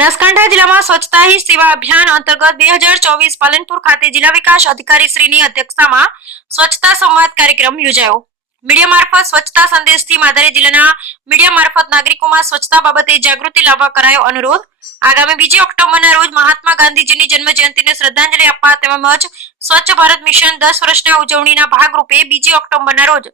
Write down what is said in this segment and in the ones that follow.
બનાસકાંઠા જિલ્લામાં સ્વચ્છતા હી સેવા અભિયાન અંતર્ગત બે હજાર ચોવીસ પાલનપુર ખાતે જિલ્લા વિકાસ અધિકારી શ્રીની અધ્યક્ષતામાં સ્વચ્છતા સંવાદ કાર્યક્રમ યોજાયો. મીડિયા મારફત સ્વચ્છતા સંદેશ થીમ આધારે જિલ્લાના મીડિયા મારફત નાગરિકોમાં સ્વચ્છતા બાબતે જાગૃતિ લાવવા કરાયો અનુરોધ. આગામી બીજી ઓક્ટોબરના રોજ મહાત્મા ગાંધીજીની જન્મ જયંતિને શ્રદ્ધાંજલિ આપવા તેમજ સ્વચ્છ ભારત મિશન દસ વર્ષના ઉજવણીના ભાગરૂપે બીજી ઓક્ટોબરના રોજ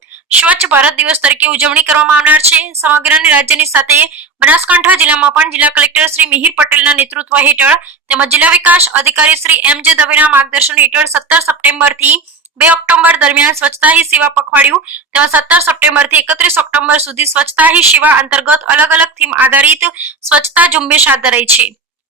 સ્વચ્છ ભારત દિવસ તરીકે ઉજવણી કરવામાં આવનાર છે. સમગ્ર રાજ્યની સાથે બનાસકાંઠા જિલ્લામાં પણ જિલ્લા કલેક્ટર શ્રી મિહિર પટેલના નેતૃત્વ હેઠળ તેમજ જિલ્લા વિકાસ અધિકારી શ્રી એમ જે દવેના માર્ગદર્શન હેઠળ સત્તર સપ્ટેમ્બરથી બે ઓક્ટોબર દરમિયાન સ્વચ્છતા હી સેવા પખવાડિયું. તેમાં સત્તર સપ્ટેમ્બરથી એકત્રીસ ઓક્ટોબર સુધી સ્વચ્છતા હી સેવા અંતર્ગત અલગ અલગ થીમ આધારિત સ્વચ્છતા ઝુંબેશ હાથ ધરાઈ છે.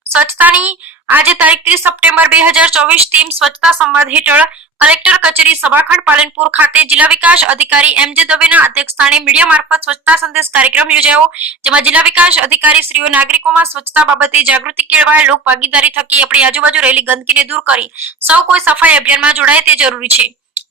સ્વચ્છતાની આજે તારીખ ત્રીસ સપ્ટેમ્બર બે હજાર ચોવીસ થીમ સ્વચ્છતા સંવાદ હેઠળ કલેક્ટર કચેરી સભાખંડ પાલનપુર ખાતે જિલ્લા વિકાસ અધિકારી એમ જે દવેના અધ્યક્ષસ્થાને મીડિયા મારફત સ્વચ્છતા સંદેશ કાર્યક્રમ યોજાયો, જેમાં જિલ્લા વિકાસ અધિકારી શ્રીઓ નાગરિકોમાં સ્વચ્છતા બાબતે જાગૃતિ કેળવાય લોક ભાગીદારી થકી આપણી આજુબાજુ રહેલી ગંદકીને દૂર કરી, સૌ કોઈ સફાઈ અભિયાનમાં જોડાય તે જરૂરી છે.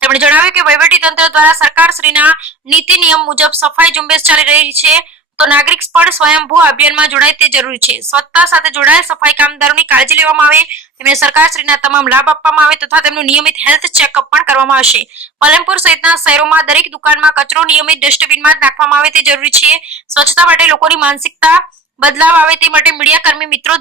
તેમણે જણાવ્યું કે વહીવટી તંત્ર દ્વારા સરકાર શ્રીના નીતિ નિયમ મુજબ સફાઈ ઝુંબેશ ચાલી રહી છે, તો નાગરિક પણ સ્વયંભૂ અભિયાનમાં જોડાય તે જરૂરી છે. સ્વચ્છતા સાથે જોડાયેલ સફાઈ કામદારોની કાળજી લેવામાં આવે, તેમને સરકારશ્રીના તમામ લાભ આપવામાં આવે તથા તેમનું નિયમિત હેલ્થ ચેકઅપ પણ કરવામાં આવશે. પલમપુર સહિતના શહેરોમાં દરેક દુકાનમાં કચરો નિયમિત ડસ્ટબિનમાં નાખવામાં આવે તે જરૂરી છે. સ્વચ્છતા માટે લોકોની માનસિકતા બદલાવ આવે તે માટે મીડિયા કર્મી મિત્રો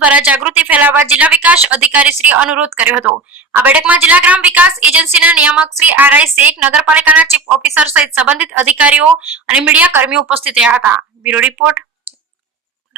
દ્વારા જાગૃતિ ફેલાવવા જિલ્લા વિકાસ અધિકારી શ્રી અનુરોધ કર્યો હતો. આ બેઠકમાં જિલ્લા ગ્રામ વિકાસ એજન્સીના નિયામક શ્રી આર આઈ શેખ, નગરપાલિકાના ચીફ ઓફિસર સહિત સંબંધિત અધિકારીઓ અને મીડિયા કર્મીઓ ઉપસ્થિત રહ્યા હતા. Bureau report,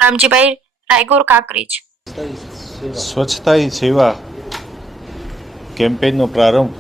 Ramjibhai Raygor, Kankrej. સ્વચ્છતા સેવા કેમ્પેનનો પ્રારંભ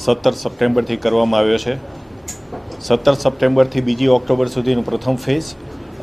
સત્તર સપ્ટેમ્બરથી કરવામાં આવ્યો છે. સત્તર સપ્ટેમ્બરથી બીજી ઓક્ટોબર સુધીનું પ્રથમ ફેઝ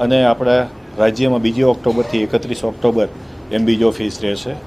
અને આપણા રાજ્યમાં બીજી ઓક્ટોબરથી એકત્રીસ ઓક્ટોબર એમ બીજો ફેઝ રહેશે.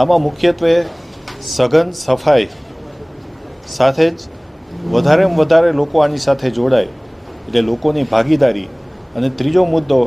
આમાં મુખ્યત્વે સઘન સફાઈ સાથે જ વધારેમાં વધારે લોકો આની સાથે જોડાય એટલે લોકોની ભાગીદારી. અને ત્રીજો મુદ્દો,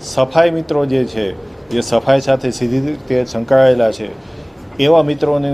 સફાઈ મિત્રો જે છે જે સફાઈ સાથે સીધી રીતે સંકળાયેલા છે. એવા મિત્રોને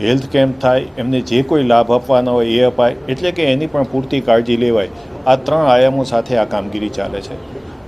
હેલ્થ કેમ્પ થાય, એમને જે કોઈ લાભ આપવાના હોય એ અપાય, એટલે કે એની પણ પૂરતી કાળજી લેવાય. આ ત્રણ આયામો સાથે આ કામગીરી ચાલે છે.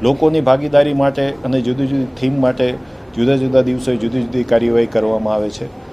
લોકોની ભાગીદારી માટે અને જુદી જુદી થીમ માટે જુદા જુદા દિવસે જુદી જુદી કાર્યવાહી કરવામાં આવે છે.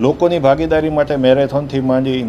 લોકોની ભાગીદારી માટે મેરેથોનથી માંડી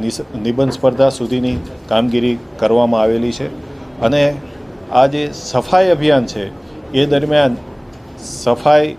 નિબંધ સ્પર્ધા સુધીની કામગીરી કરવામાં આવેલી છે. અને આ જે સફાઈ અભિયાન છે, એ દરમિયાન સફાઈ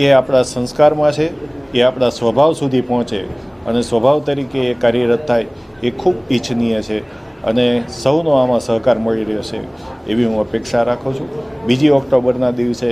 એ આપણા સંસ્કારમાં છે, એ આપણા સ્વભાવ સુધી પહોંચે અને સ્વભાવ તરીકે એ કાર્યરત થાય એ ખૂબ ઈચ્છનીય છે અને સૌનો આમાં સહકાર મળી રહ્યો છે એવી હું અપેક્ષા રાખું છું. બીજી ઓક્ટોબરના દિવસે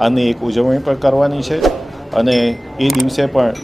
આની એક ઉજવણી પણ કરવાની છે અને એ દિવસે પણ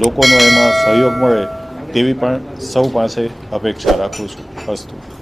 લોકોનો એમાં સહયોગ મળે તેવી પણ સૌ પાસે અપેક્ષા રાખું છું. અસ્તુ.